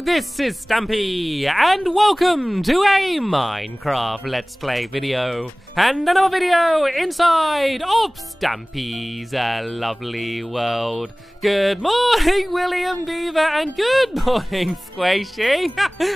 this is Stampy, and welcome to a Minecraft Let's Play video, and another video inside of Stampy's uh, lovely world. Good morning, William Beaver, and good morning, Squishy.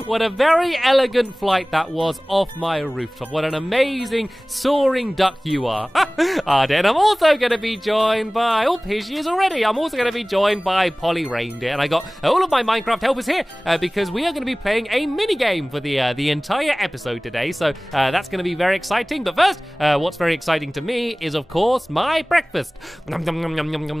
what a very elegant flight that was off my rooftop. What an amazing soaring duck you are. ah, then I'm also going to be joined by, oh, here she is already. I'm also going to be joined by Polly Reindeer, and I got all of my Minecraft helpers here uh, because we are going to be playing a mini game for the uh, the entire episode today. So uh, that's going to be very exciting. But first, uh, what's very exciting to me is, of course, my breakfast. Nom, nom, nom, nom, nom, nom,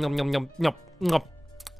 nom, nom, nom, nom.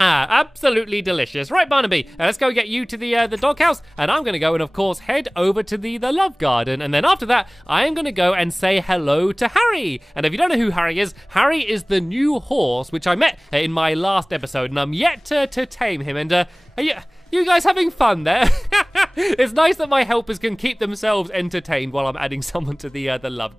Ah, absolutely delicious. Right, Barnaby, uh, let's go get you to the uh, the doghouse, and I'm going to go and, of course, head over to the the love garden, and then after that, I am going to go and say hello to Harry. And if you don't know who Harry is, Harry is the new horse which I met in my last episode, and I'm yet to, to tame him. And uh, are you guys having fun there? it's nice that my helpers can keep themselves entertained while I'm adding someone to the uh, the love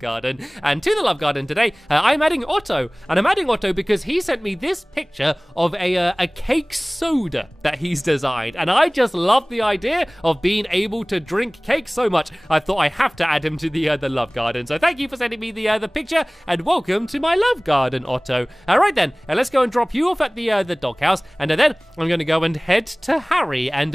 garden. And to the love garden today, uh, I'm adding Otto, and I'm adding Otto because he sent me this picture of a uh, a cake soda that he's designed, and I just love the idea of being able to drink cake so much. I thought I have to add him to the uh, the love garden. So thank you for sending me the uh, the picture, and welcome to my love garden, Otto. All right then, uh, let's go and drop you off at the the doghouse, and then I'm going to go and head to Harry, and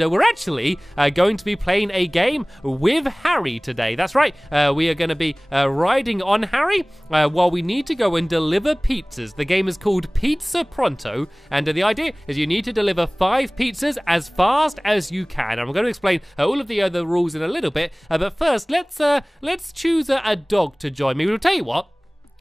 we're actually going to be playing a game with Harry today. That's right, uh, we are going to be uh, riding on Harry uh, while we need to go and deliver pizzas. The game is called Pizza Pronto, and the idea is you need to deliver five pizzas as fast as you can. I'm going to explain uh, all of the other rules in a little bit, uh, but first let's uh, let's choose a, a dog to join me. We'll tell you what.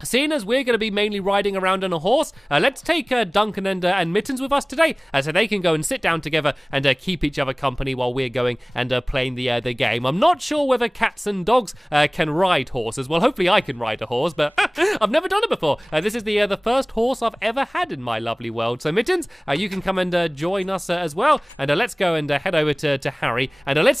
Seeing as we're going to be mainly riding around on a horse, uh, let's take uh, Duncan and, uh, and Mittens with us today, uh, so they can go and sit down together and uh, keep each other company while we're going and uh, playing the uh, the game. I'm not sure whether cats and dogs uh, can ride horses. Well, hopefully I can ride a horse, but I've never done it before. Uh, this is the the first horse I've ever had in my lovely world. So Mittens, you can come and join us as well, and let's go and head over to, to Harry, and let's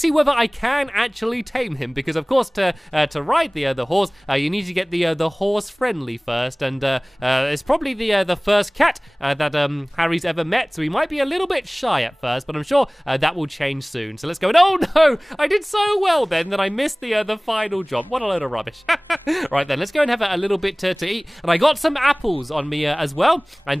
see whether I can actually tame him. Because of course, to to ride the the horse, you need to get the the horse friendly first, and uh, uh, it's probably the uh, the first cat uh, that um, Harry's ever met, so he might be a little bit shy at first, but I'm sure uh, that will change soon. So let's go. And, oh no, I did so well then that I missed the the final job. What a load of rubbish. right then, let's go and have a, a little bit to, to eat, and I got some apples on me as well, and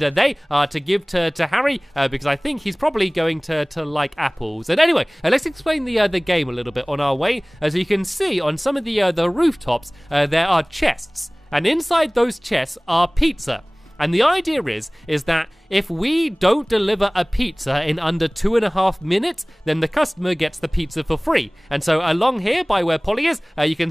they are to give to to Harry because I think he's probably going to to like apples. And anyway, let's explain the the game a little bit on our way. As you can see on some of the uh, the rooftops, uh, there are chests and inside those chests are pizza. And the idea is, is that if we don't deliver a pizza in under two and a half minutes, then the customer gets the pizza for free. And so along here by where Polly is, uh, you can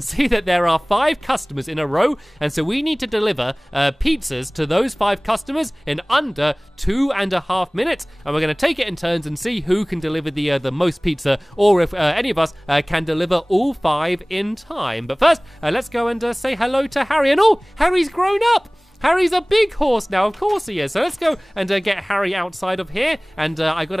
see that there are five customers in a row. And so we need to deliver uh, pizzas to those five customers in under two and a half minutes. And we're going to take it in turns and see who can deliver the uh, the most pizza, or if uh, any of us uh, can deliver all five in time. But first, uh, let's go and say hello to Harry. And oh, Harry's grown up. Harry's a big horse now, of course he is. So let's go and uh, get Harry outside of here. And uh, I got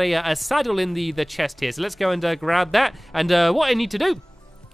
a, a saddle in the, the chest here. So let's go and uh, grab that. And uh, what I need to do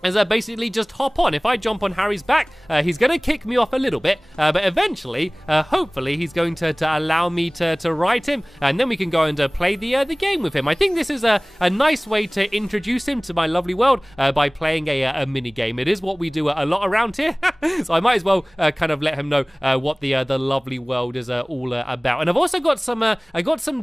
is uh, basically just hop on. If I jump on Harry's back, uh, he's going to kick me off a little bit, uh, but eventually, uh, hopefully, he's going to, to allow me to, to ride him, and then we can go and uh, play the uh, the game with him. I think this is a, a nice way to introduce him to my lovely world uh, by playing a, a mini game. It is what we do a lot around here, so I might as well kind of let him know what the the lovely world is all about. And I've also got some I got some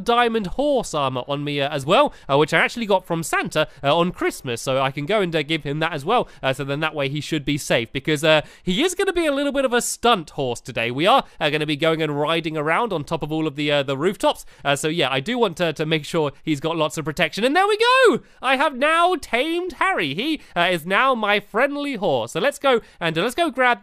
diamond horse armor on me as well, which I actually got from Santa on Christmas, so I can go and give him that as well. Uh, so then that way he should be safe because uh, he is going to be a little bit of a stunt horse today. We are uh, going to be going and riding around on top of all of the the rooftops. So yeah, I do want to, to make sure he's got lots of protection. And there we go. I have now tamed Harry. He is now my friendly horse. So let's go and let's go grab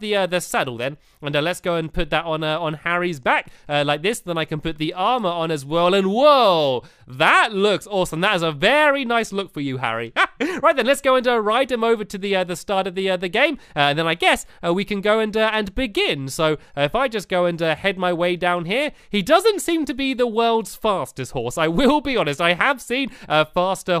the the saddle then, and let's go and put that on on Harry's back like this. Then I can put the armor on as well. And whoa, that looks awesome. That is a very nice look for you, Harry. right then, let's go and uh, ride him over to the uh, the start of the uh, the game, uh, and then I guess we can go and and begin. So if I just go and head my way down here, he doesn't seem to be the world's fastest horse. I will be honest. I have seen faster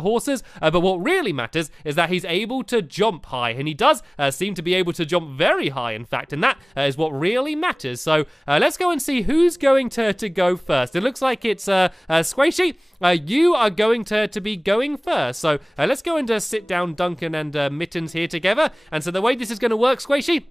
horses, but what really matters is that he's able to jump high, and he does seem to be able to jump very high, in fact, and that is what really matters. So let's go and see who's going to to go first. It looks like it's uh, uh Squishy. Uh, you are going to, to be going first. So uh, let's go and uh, sit down Duncan and Mittens here together. And so the way this is going to work, Squishy,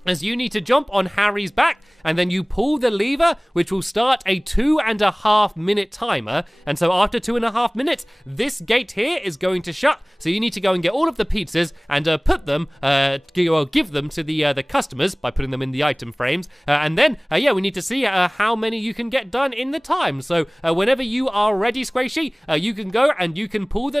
as you need to jump on Harry's back and then you pull the lever, which will start a two and a half minute timer. And so after two and a half minutes, this gate here is going to shut. So you need to go and get all of the pizzas and uh, put them, uh, give them to the uh, the customers by putting them in the item frames. Uh, and then, uh, yeah, we need to see uh, how many you can get done in the time. So whenever you are ready, Squishy, you can go and you can pull the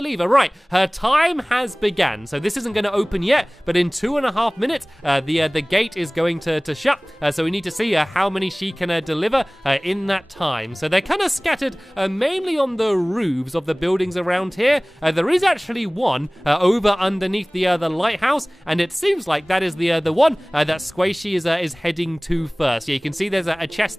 lever. Right, her time has begun. So this isn't going to open yet, but in two and a half minutes, the the gate gate is going to, to shut. Uh, so we need to see uh, how many she can uh, deliver in that time. So they're kind of scattered mainly on the roofs of the buildings around here. There is actually one over underneath the the lighthouse, and it seems like that is the the one that Squishy is is heading to first. Yeah, you can see there's a, a chest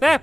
there.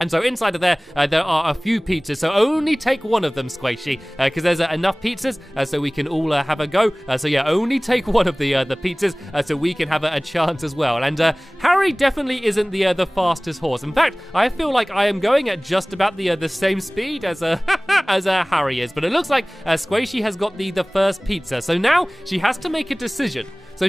And so inside of there, uh, there are a few pizzas. So only take one of them, Squishy, because uh, there's uh, enough pizzas uh, so we can all uh, have a go. Uh, so yeah, only take one of the the pizzas so we can have a, a chance as well. And Harry definitely isn't the the fastest horse. In fact, I feel like I am going at just about the the same speed as as Harry is. But it looks like uh, Squishy has got the the first pizza. So now she has to make a decision. So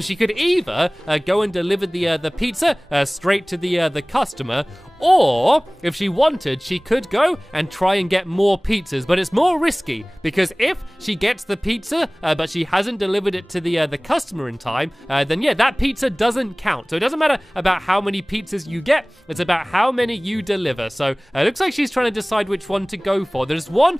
she could either go and deliver the the pizza straight to the the customer, or if she wanted, she could go and try and get more pizzas. But it's more risky because if she gets the pizza uh, but she hasn't delivered it to the uh, the customer in time, then yeah, that pizza doesn't count. So it doesn't matter about how many pizzas you get; it's about how many you deliver. So it looks like she's trying to decide which one to go for. There's one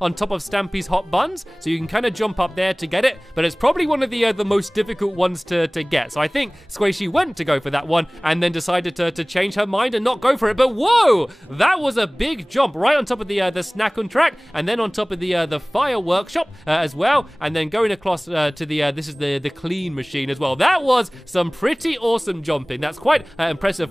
on top of Stampy's hot buns, so you can kind of jump up there to get it. But it's probably one of the the most difficult ones to to, get. So I think Squishy went to go for that one and then decided to, to change her mind and not go for it. But whoa, that was a big jump right on top of the uh, the snack on track and then on top of the uh, the fire workshop uh, as well. And then going across uh, to the, uh, this is the, the clean machine as well. That was some pretty awesome jumping. That's quite uh, impressive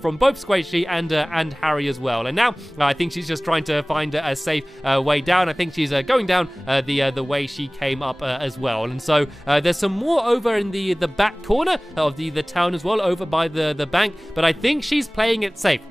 from both Squishy and, and Harry as well. And now I think she's just trying to find a safe way down. I think she's going down the the way she came up as well. And so there's some more over in the, the back corner corner of the, the town as well, over by the, the bank. But I think she's playing it safe.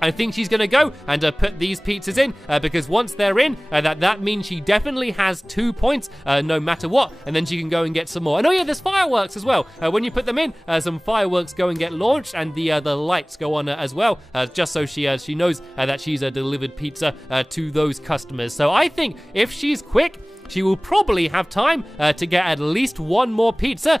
I think she's going to go and uh, put these pizzas in uh, because once they're in, uh, that that means she definitely has two points uh, no matter what, and then she can go and get some more. And oh yeah, there's fireworks as well. Uh, when you put them in, uh, some fireworks go and get launched, and the the lights go on as well, just so she she knows that she's delivered pizza to those customers. So I think if she's quick, she will probably have time uh, to get at least one more pizza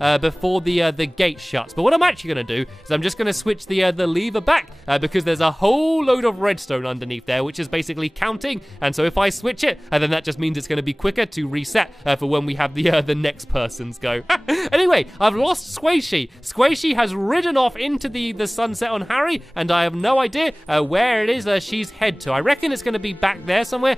uh, before the uh, the gate shuts. But what I'm actually going to do is I'm just going to switch the uh, the lever back uh, because there's a whole load of redstone underneath there, which is basically counting. And so if I switch it, uh, then that just means it's going to be quicker to reset for when we have the the next person's go. anyway, I've lost Squishy. Squishy has ridden off into the the sunset on Harry, and I have no idea where it is she's head to. I reckon it's going to be back there somewhere.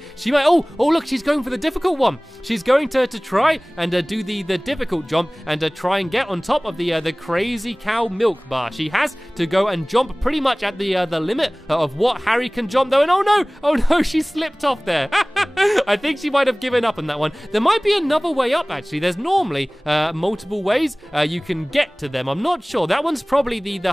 She might. Oh, oh look, she's going for the difficult one. She's going to, to try and uh, do the, the difficult jump and uh, try and get on top of the uh, the crazy cow milk bar. She has to go and jump pretty much at the uh, the limit of what Harry can jump though. And oh no, oh no, she slipped off there. I think she might have given up on that one. There might be another way up actually. There's normally uh, multiple ways uh, you can get to them. I'm not sure. That one's probably the, the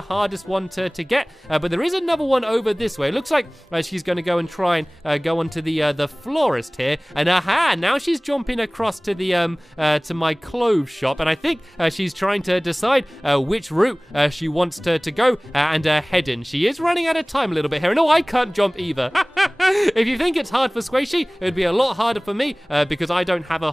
hardest one to, to get. but there is another one over this way. It looks like she's going to go and try and go onto the the florist here. And aha, now she's jumping across to the um uh, to my clothes shop, and I think uh, she's trying to decide uh, which route uh, she wants to, to go uh, and uh, head in. She is running out of time a little bit here. No, I can't jump either. if you think it's hard for Squishy, it would be a lot harder for me uh, because I don't have a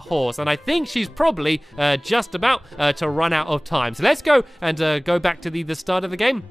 horse, and I think she's probably uh, just about uh, to run out of time. So let's go and go back to the, the start of the game.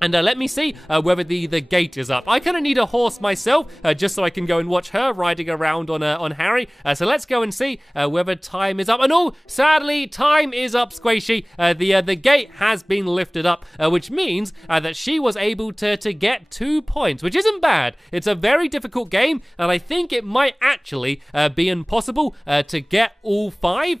And uh, let me see uh, whether the, the gate is up. I kind of need a horse myself, uh, just so I can go and watch her riding around on uh, on Harry. Uh, so let's go and see uh, whether time is up. And oh, sadly, time is up, Squishy. the the gate has been lifted up, which means that she was able to, to get two points, which isn't bad. It's a very difficult game, and I think it might actually be impossible to get all five.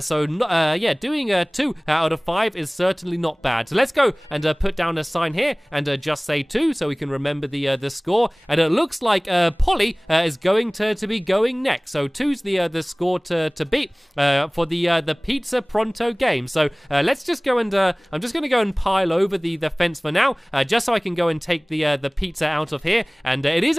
so, yeah, doing two out of five is certainly not bad. So let's go and put down a sign here and uh, just say two so we can remember the uh, the score. And it looks like uh, Polly uh, is going to, to be going next. So two's the uh, the score to, to beat uh, for the the Pizza Pronto game. So let's just go and I'm just going to go and pile over the, the fence for now, just so I can go and take the the pizza out of here. And it is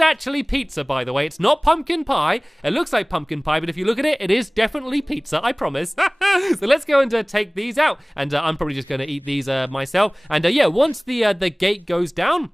actually pizza, by the way. It's not pumpkin pie. It looks like pumpkin pie, but if you look at it, it is definitely pizza. I promise. so let's go and take these out, and I'm probably just going to eat these myself. And yeah, once the the gate goes down.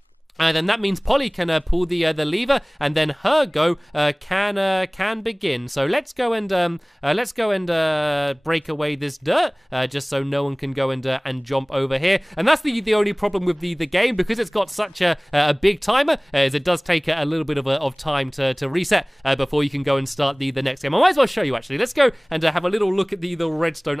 And then that means Polly can uh, pull the uh, the lever, and then her go uh, can uh, can begin. So let's go and um, uh, let's go and uh, break away this dirt, just so no one can go and and jump over here. And that's the the only problem with the the game because it's got such a a big timer, as it does take a, little bit of a, of time to to reset before you can go and start the the next game. I might as well show you actually. Let's go and have a little look at the the redstone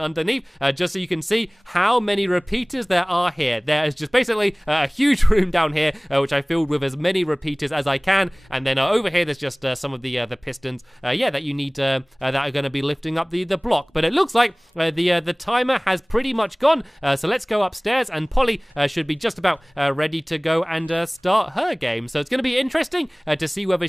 underneath, just so you can see how many repeaters there are here. There is just basically a huge room down here which I filled with as many repeaters as I can. And then uh, over here, there's just uh, some of the uh, the pistons, uh, yeah, that you need uh, uh that are going to be lifting up the, the block. But it looks like uh, the uh, the timer has pretty much gone. so let's go upstairs, and Polly should be just about ready to go and start her game. So it's going to be interesting to see whether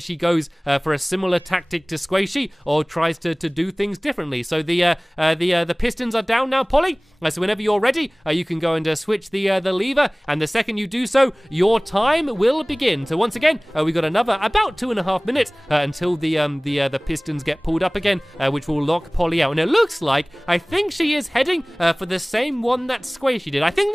she goes for a similar tactic to Squishy or tries to, to do things differently. So the the the pistons are down now, Polly. so whenever you're ready, you can go and switch the the lever, and the second you do so, your time will begin. So once again, uh, we got another about two and a half minutes uh, until the um, the uh, the pistons get pulled up again, uh, which will lock Polly out. And it looks like I think she is heading uh, for the same one that Squishy did. I think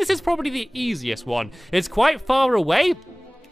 this is probably the easiest one. It's quite far away,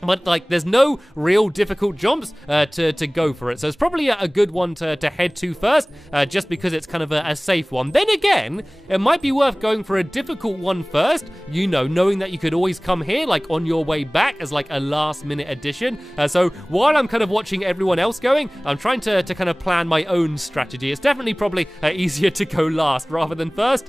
but like there's no real difficult jumps uh, to, to go for it. So it's probably a, a good one to, to head to first uh, just because it's kind of a, a, safe one. Then again it might be worth going for a difficult one first you know knowing that you could always come here like on your way back as like a last minute addition. Uh, so while I'm kind of watching everyone else going I'm trying to, to kind of plan my own strategy. It's definitely probably uh, easier to go last rather than first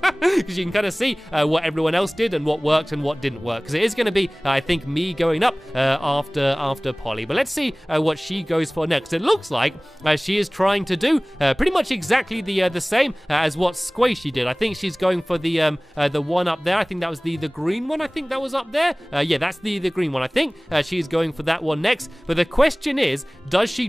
because you can kind of see uh, what everyone else did and what worked and what didn't work. Because it is going to be I think me going up uh, after after Polly. But let's see uh, what she goes for next. It looks like uh, she is trying to do uh, pretty much exactly the uh, the same uh, as what Squishy did. I think she's going for the um, the one up there. I think that was the the green one. I think that was up there. yeah, that's the the green one. I think she's going for that one next. But the question is, does she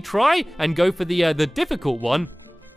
try and go for the the difficult one?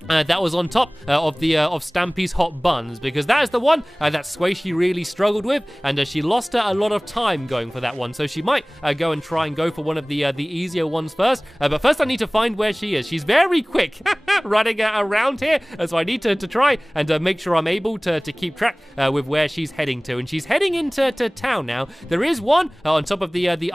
Uh, that was on top uh, of the uh, of Stampy's hot buns because that is the one uh, that Squishy really struggled with, and uh, she lost her a lot of time going for that one. So she might uh, go and try and go for one of the the easier ones first. but first, I need to find where she is. She's very quick running uh, around here, uh, so I need to, to try and uh, make sure I'm able to, to keep track with where she's heading to. And she's heading into to town now. There is one on top of the the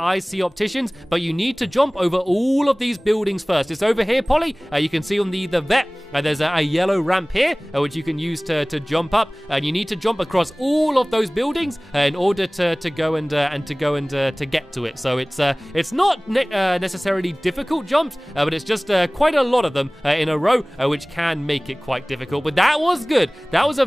IC opticians, but you need to jump over all of these buildings first. It's over here, Polly. you can see on the the vet. Uh, there's a, a, yellow ramp here, uh, which you can use to, to jump up, and you need to jump across all of those buildings uh, in order to, to go and uh, and to go and uh, to get to it. So it's it's not ne necessarily difficult jumps, but it's just quite a lot of them in a row, Uh, which can make it quite difficult. But that was good. That was a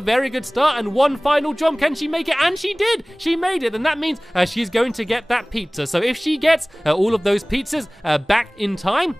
very good start, and one final jump. Can she make it? And she did. She made it, and that means uh, she's going to get that pizza. So if she gets uh, all of those pizzas back in time,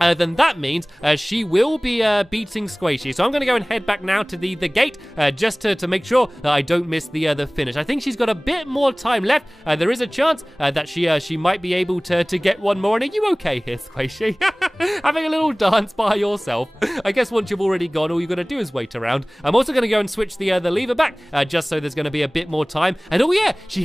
uh, then that means uh, she will be uh, beating Squishy. So I'm going to go and head back now to the, the gate uh, just to, to make sure that I don't miss the uh, the finish. I think she's got a bit more time left. Uh, there is a chance that she she might be able to, to get one more. And are you okay here, Squishy? Having a little dance by yourself. I guess once you've already gone, all you've got to do is wait around. I'm also going to go and switch the, the lever back just so there's going to be a bit more time. And oh yeah, she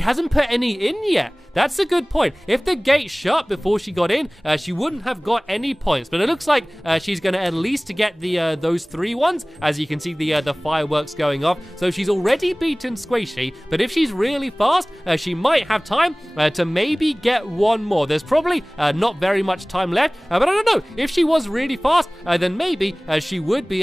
hasn't put any in yet. That's a good point. If the gate shut before she got in, she wouldn't have got any points But it looks like uh, she's going to at least get the uh, those three ones, as you can see the uh, the fireworks going off. So she's already beaten Squishy, but if she's really fast, uh, she might have time uh, to maybe get one more. There's probably uh, not very much time left, but I don't know. If she was really fast, then maybe she would be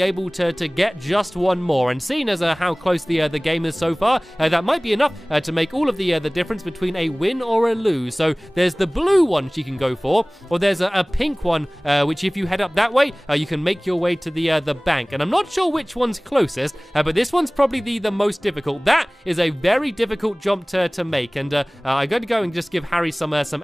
able to, to get just one more. And seeing as how close the the game is so far, that might be enough to make all of the the difference between a win or a lose. So there's the blue one she can go for, or there's a, a pink one which if you head up that way, uh, you can make your way to the uh, the bank. And I'm not sure which one's closest, uh, but this one's probably the, the most difficult. That is a very difficult jump to, to make. And uh, uh, I'm going to go and just give Harry some uh, some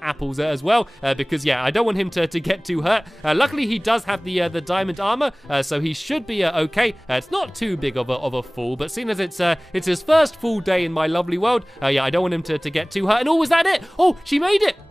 apples as well, because, yeah, I don't want him to, to get too hurt. luckily, he does have the the diamond armor, so he should be okay. it's not too big of a, of a fall, but seeing as it's it's his first full day in my lovely world, yeah, I don't want him to, to get too hurt. And oh, was that it? Oh, she made it!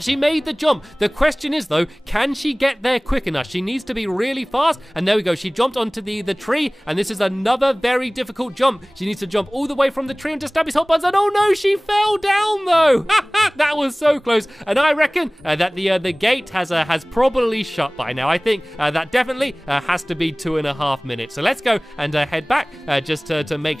She made the jump. The question is, though, can she get there quick enough? She needs to be really fast. And there we go. She jumped onto the, the tree. And this is another very difficult jump. She needs to jump all the way from the tree and just Stampy's hot buns. And oh no, she fell down, though. that was so close. And I reckon uh, that the uh, the gate has uh, has probably shut by now. I think uh, that definitely uh, has to be two and a half minutes. So let's go and uh, head back just to, to make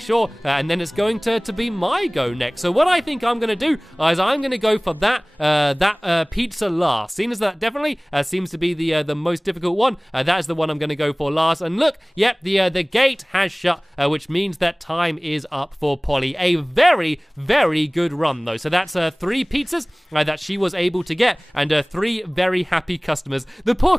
sure. and then it's going to, to be my go next. So what I think I'm going to do is I'm going to go for that that uh, pizza last. Seeing as that definitely uh, seems to be the uh, the most difficult one, uh, that is the one I'm going to go for last. And look, yep, the uh, the gate has shut, uh, which means that time is up for Polly. A very, very good run, though. So that's three pizzas that she was able to get, and three very happy customers. The poor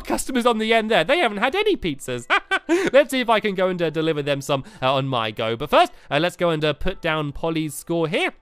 customers on the end there, they haven't had any pizzas. let's see if I can go and deliver them some on my go. But first, let's go and put down Polly's score here.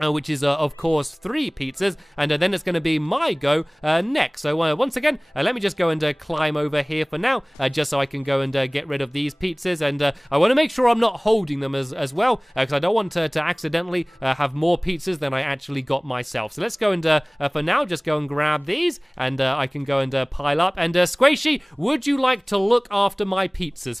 Uh, which is, uh, of course, three pizzas, and uh, then it's going to be my go uh, next. So uh, once again, uh, let me just go and uh, climb over here for now, uh, just so I can go and uh, get rid of these pizzas, and I want to make sure I'm not holding them as, as well, because I don't want to, to accidentally have more pizzas than I actually got myself. So let's go and, for now, just go and grab these, and I can go and pile up. And Squishy, would you like to look after my pizzas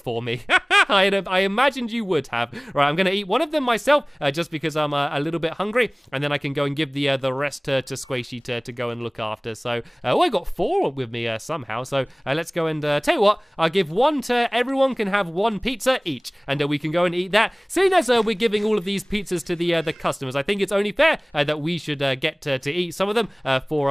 for me? I, I imagined you would have. Right, I'm going to eat one of them myself, just because I'm a little bit hungry and then I can go and give the uh, the rest to, to Squishy to, to go and look after. So, uh, oh, I got four with me uh, somehow. So uh, let's go and uh, tell you what, I'll give one to everyone can have one pizza each, and uh, we can go and eat that. Seeing as we're giving all of these pizzas to the uh, the customers, I think it's only fair that we should get to, to eat some of them for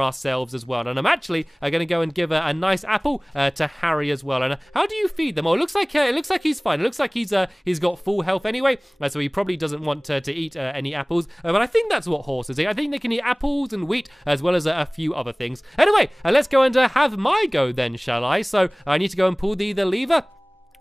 ourselves as well. And I'm actually going to go and give a, a nice apple to Harry as well. And how do you feed them? Oh, it looks like it looks like he's fine. It looks like he's he's got full health anyway, so he probably doesn't want to, to eat any apples. but I think that's what horses eat. I think they can eat apples and wheat as well as a, a few other things. Anyway, uh, let's go and uh, have my go then, shall I? So I need to go and pull the, the lever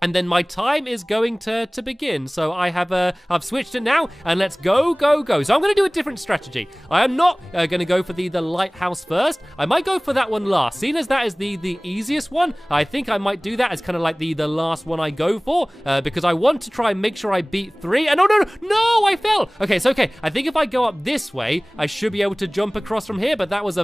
and then my time is going to, to begin. So I have uh, I've switched it now, and let's go, go, go. So I'm going to do a different strategy. I am not uh, going to go for the, the lighthouse first. I might go for that one last. Seeing as that is the, the easiest one, I think I might do that as kind of like the, the last one I go for, uh, because I want to try and make sure I beat three. And oh, no, no, no, I fell. Okay, so okay, I think if I go up this way, I should be able to jump across from here, but that was a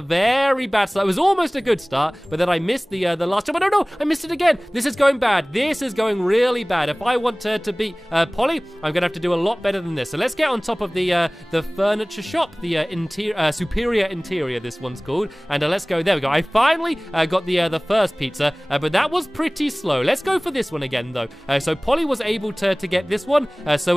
very bad start. It was almost a good start, but then I missed the, uh, the last jump. Oh, no, no, I missed it again. This is going bad. This is going going really bad. If I want to, to beat uh, Polly, I'm going to have to do a lot better than this. So let's get on top of the uh, the furniture shop, the uh, interior, uh, superior interior, this one's called. And uh, let's go. There we go. I finally uh, got the the first pizza, but that was pretty slow. Let's go for this one again, though. so Polly was able to, to get this one, so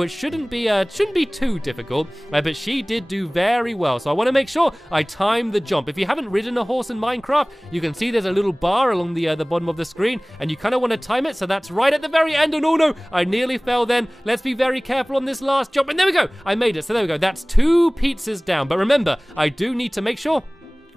it shouldn't be shouldn't be too difficult. but she did do very well. So I want to make sure I time the jump. If you haven't ridden a horse in Minecraft, you can see there's a little bar along the the bottom of the screen, and you kind of want to time it. So that's right at the very end. And oh no, I nearly fell then. Let's be very careful on this last jump. And there we go. I made it. So there we go. That's two pizzas down. But remember, I do need to make sure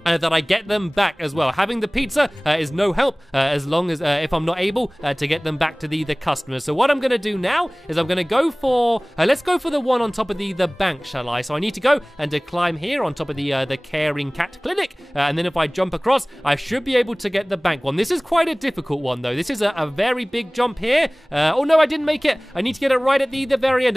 uh, that I get them back as well. Having the pizza uh, is no help uh, as long as uh, if I'm not able uh, to get them back to the the customers. So what I'm gonna do now is I'm gonna go for uh, let's go for the one on top of the the bank, shall I? So I need to go and climb here on top of the the caring cat clinic, and then if I jump across, I should be able to get the bank one. This is quite a difficult one though. This is a, a very big jump here. oh no, I didn't make it. I need to get it right at the the very end,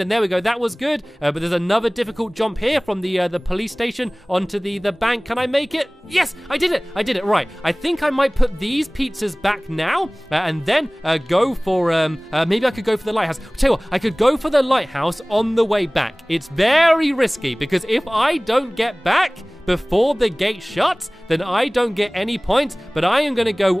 and there we go. That was good. but there's another difficult jump here from the the police station onto the the bank. Can I make it? Yes, I did it. I did it. Right. I think I might put these pizzas back now uh, and then uh, go for, um, uh, maybe I could go for the lighthouse. I'll tell you what, I could go for the lighthouse on the way back. It's very risky because if I don't get back, before the gate shuts, then I don't get any points, but I am going to go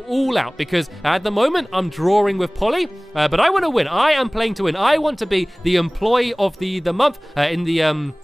all out because at the moment I'm drawing with Polly, uh, but I want to win. I am playing to win. I want to be the employee of the, the month uh, in the, um,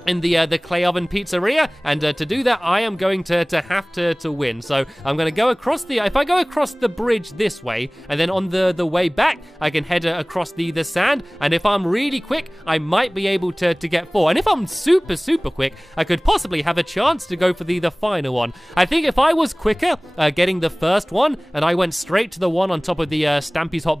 in the uh, the clay oven pizzeria and uh, to do that I am going to to have to to win. So I'm going to go across the if I go across the bridge this way and then on the the way back I can head uh, across the the sand and if I'm really quick I might be able to to get four. And if I'm super super quick I could possibly have a chance to go for the the final one. I think if I was quicker uh, getting the first one and I went straight to the one on top of the uh, Stampy's hot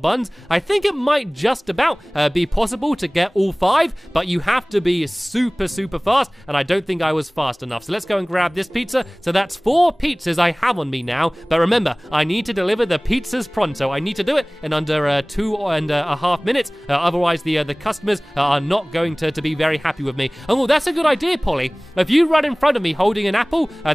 buns I think it might just about uh, be possible to get all five but you have to be super super super fast, and I don't think I was fast enough. So let's go and grab this pizza. So that's four pizzas I have on me now. But remember, I need to deliver the pizzas pronto. I need to do it in under uh, two and uh, a half minutes. Uh, otherwise, the uh, the customers are not going to, to be very happy with me. Oh, that's a good idea, Polly. If you run in front of me holding an apple, uh,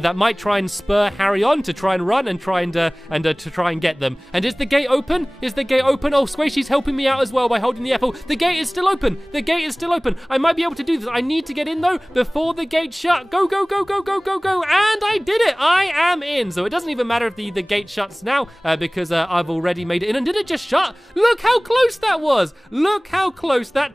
that might try and spur Harry on to try and run and try and uh, and to try and get them. And is the gate open? Is the gate open? Oh, Squishy's helping me out as well by holding the apple. The gate is still open. The gate is still open. I might be able to do this. I need to get in though before the gate shut. Go, go, go, go, go, go, go. And I did it. I am in. So it doesn't even matter if the, the gate shuts now uh, because uh, I've already made it in. And did it just shut? Look how close that was. Look how close that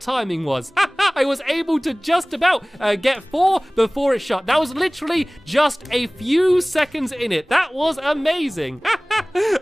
timing was. I was able to just about uh, get four before it shut. That was literally just a few seconds in it. That was amazing.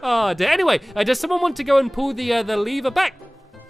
oh dear. Anyway, uh, does someone want to go and pull the uh, the lever back?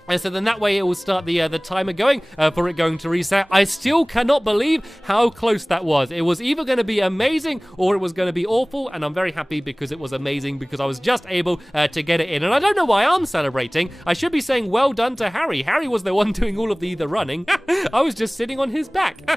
And so then that way it will start the uh, the timer going uh, for it going to reset. I still cannot believe how close that was. It was either going to be amazing or it was going to be awful. And I'm very happy because it was amazing because I was just able uh, to get it in. And I don't know why I'm celebrating. I should be saying well done to Harry. Harry was the one doing all of the, the running. I was just sitting on his back.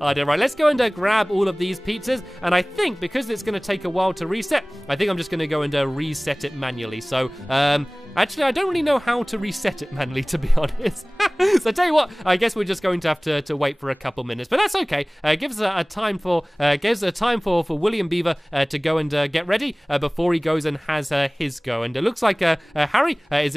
I did right. Let's go and uh, grab all of these pizzas. And I think because it's going to take a while to reset, I think I'm just going to go and uh, reset it manually. So um, actually, I don't really know how to reset it manually to be honest. so tell you what, I guess we're just going to have to, to wait for a couple minutes, but that's okay. Uh, gives a, a time for uh, gives a time for for William Beaver uh, to go and uh, get ready uh, before he goes and has uh, his go. And it looks like Harry is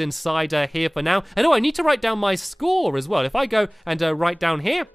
inside here for now. And oh, I need to write down my score as well. If I go and write down here.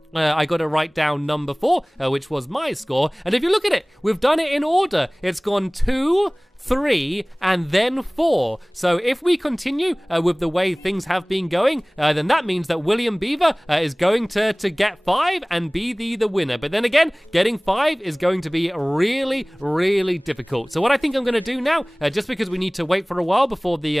Uh, I got to write down number four, uh, which was my score. And if you look at it, we've done it in order. It's gone two, three, and then four. So if we continue uh, with the way things have been going, uh, then that means that William Beaver uh, is going to, to get five and be the, the winner. But then again, getting five is going to be really, really difficult. So what I think I'm going to do now, uh, just because we need to wait for a while before the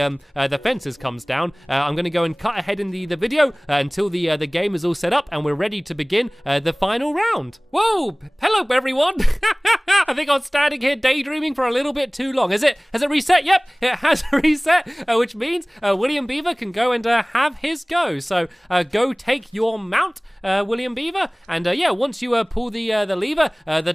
um, the fences comes down, I'm going to go and cut ahead in the, the video until the the game is all set up and we're ready to begin the final round. Whoa! Hello, everyone! I think I'm standing here daydreaming for a little bit too long. Is it? Has it reset? Yep, it has reset, uh, which means uh, William Beaver can go and uh, have his go. So uh, go take your mount, uh, William Beaver, and uh, yeah, once you pull the the lever, the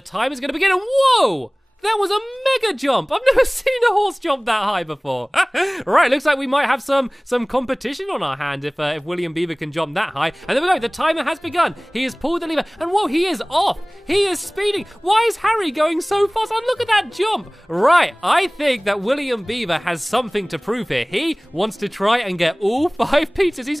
time is going to begin. Whoa! That was a mega jump. I've never seen a horse jump that high before. right, looks like we might have some some competition on our hand if uh, if William Beaver can jump that high. And there we go. The timer has begun. He has pulled the lever, and whoa, he is off. He is speeding. Why is Harry going so fast? And look at that jump. Right, I think that William Beaver has something to prove here. He wants to try and get all five pizzas. He's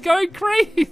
going crazy.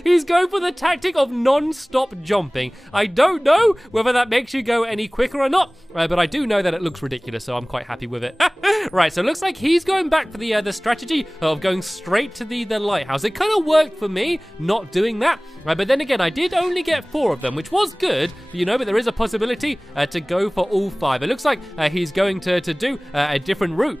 He's going for the tactic of non-stop jumping. I don't know whether that makes you go any quicker or not. Uh, but I do know that it looks ridiculous, so I'm quite happy with it. right, so it looks like he's going back for the uh, the strategy of going straight to the, the lighthouse. It kind of worked for me, not doing that. Right, but then again, I did only get four of them, which was good, you know, but there is a possibility uh, to go for all five. It looks like uh, he's going to, to do uh, a different route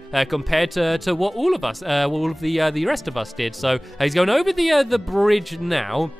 uh, compared to, to what all of us, all of the the rest of us did. So he's going over the the bridge now.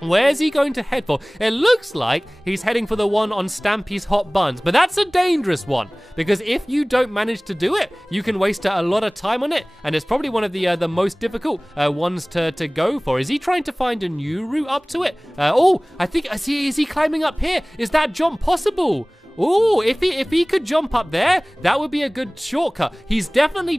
Where's he going to head for? It looks like he's heading for the one on Stampy's Hot Buns, but that's a dangerous one because if you don't manage to do it, you can waste a lot of time on it, and it's probably one of the uh, the most difficult uh, ones to, to go for. Is he trying to find a new route up to it? Uh, oh, I think, is he, is he climbing up here? Is that jump possible? Ooh, if he if he could jump up there, that would be a good shortcut. He's definitely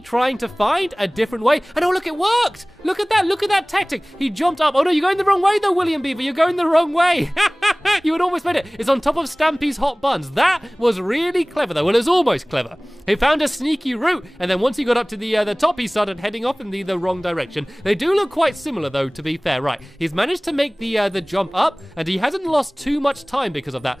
trying to find a different way. And oh, look, it worked. Look at that. Look at that tactic. He jumped up. Oh, no, you're going the wrong way, though, William Beaver. You're going the wrong way. you had almost made it. It's on top of Stampy's hot buns. That was really clever, though. Well, it was almost clever. He found a sneaky route, and then once he got up to the uh, the top, he started heading off in the, the wrong direction. They do look quite similar, though, to be fair. Right, he's managed to make the uh, the jump up, and he hasn't lost too much time because of that.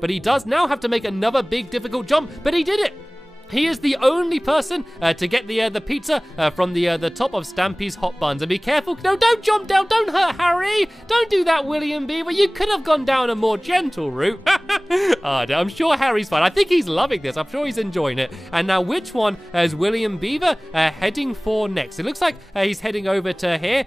But he does now have to make another big, difficult jump, but he did it. He is the only person uh, to get the uh, the pizza uh, from the uh, the top of Stampy's hot buns. And be careful! No, don't jump down! Don't hurt Harry! Don't do that, William Beaver. You could have gone down a more gentle route. oh, I'm sure Harry's fine. I think he's loving this. I'm sure he's enjoying it. And now, which one is William Beaver uh, heading for next? It looks like uh, he's heading over to here.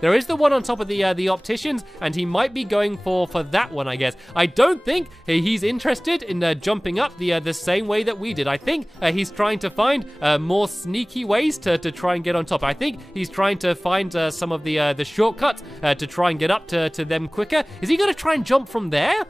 There is the one on top of the the opticians, and he might be going for for that one. I guess. I don't think he's interested in jumping up the the same way that we did. I think he's trying to find uh, more sneaky ways to, to try and get on top. I think he's trying to find uh, some of the uh, the shortcuts uh, to try and get up to, to them quicker. Is he going to try and jump from there?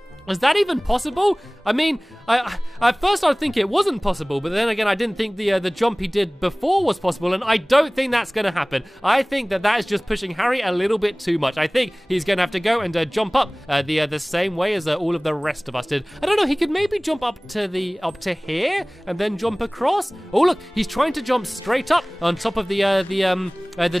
Is that even possible? I mean, I, at first I think it wasn't possible, but then again, I didn't think the uh, the jump he did before was possible, and I don't think that's going to happen. I think that that is just pushing Harry a little bit too much. I think he's going to have to go and uh, jump up uh, the uh, the same way as uh, all of the rest of us did. I don't know. He could maybe jump up to the up to here and then jump across. Oh look, he's trying to jump straight up on top of the uh, the um the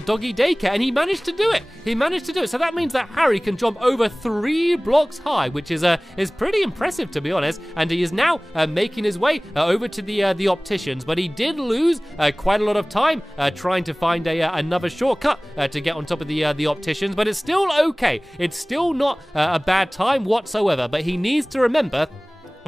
doggy daycare, and he managed to do it. He managed to do it. So that means that Harry can jump over three blocks high, which is a is pretty impressive to be honest. And he is now uh, making his way uh, over to the uh, the opticians, but he did lose quite a lot of time trying to find a another shortcut to get on top of the the opticians. But it's still okay. It's still not a bad time whatsoever. But he needs to remember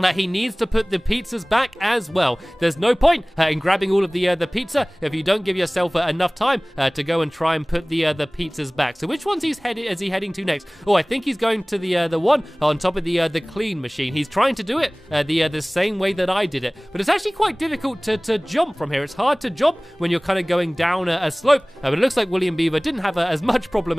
that he needs to put the pizzas back as well. There's no point uh, in grabbing all of the uh, the pizza if you don't give yourself uh, enough time uh, to go and try and put the uh, the pizzas back. So which one's he's headed? Is he heading to next? Oh, I think he's going to the uh, the one on top of the the clean machine. He's trying to do it the the same way that I did it, but it's actually quite difficult to, to jump from here. It's hard to jump when you're kind of going down a, a slope. but it looks like William Beaver didn't have as much problem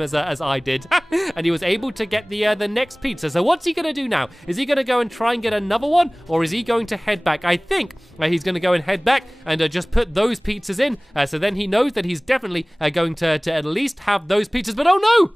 as as I did, and he was able to get the the next pizza. So what's he gonna do now? Is he gonna go and try and get another one, or is he going to head back? I think uh, he's going to go and head back and uh, just put those pizzas in. Uh, so then he knows that he's definitely going to, to at least have those pizzas. But oh no!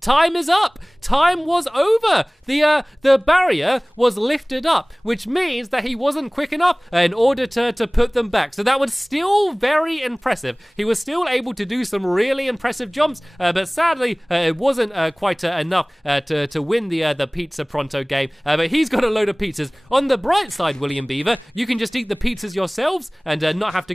Time is up. Time was over. The uh, the barrier was lifted up, which means that he wasn't quick enough in order to, to put them back. So that was still very impressive. He was still able to do some really impressive jumps, uh, but sadly uh, it wasn't uh, quite uh, enough uh, to to win the the Pizza Pronto game. but he's got a load of pizzas. On the bright side, William Beaver, you can just eat the pizzas yourselves and not have to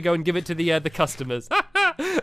go and give it to the the customers.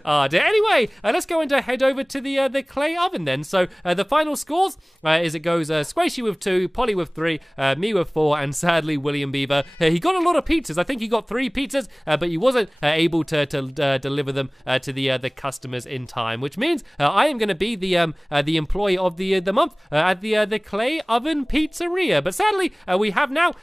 Ah, anyway, uh, let's go and uh, head over to the uh, the clay oven then. So uh, the final scores uh, is it goes uh, Squishy with two, Polly with three, uh, me with four, and sadly William Beaver. Uh, he got a lot of pizzas. I think he got three pizzas, uh, but he wasn't able to, to deliver them to the the customers in time, which means I am going to be the um, the employee of the the month at the the Clay Oven Pizzeria. But sadly, we have now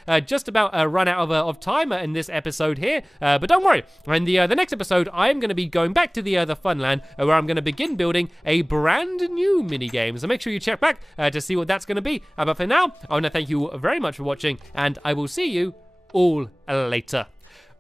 just about run out of, of time in this episode here. but don't worry, in the the next episode, I am going to be going back to the the Funland where I'm going to begin building a brand new mini game. So make sure you check back uh, to see what that's going to be. Uh, but for now, I want to thank you very much for watching, and I will see you all later.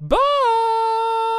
Bye!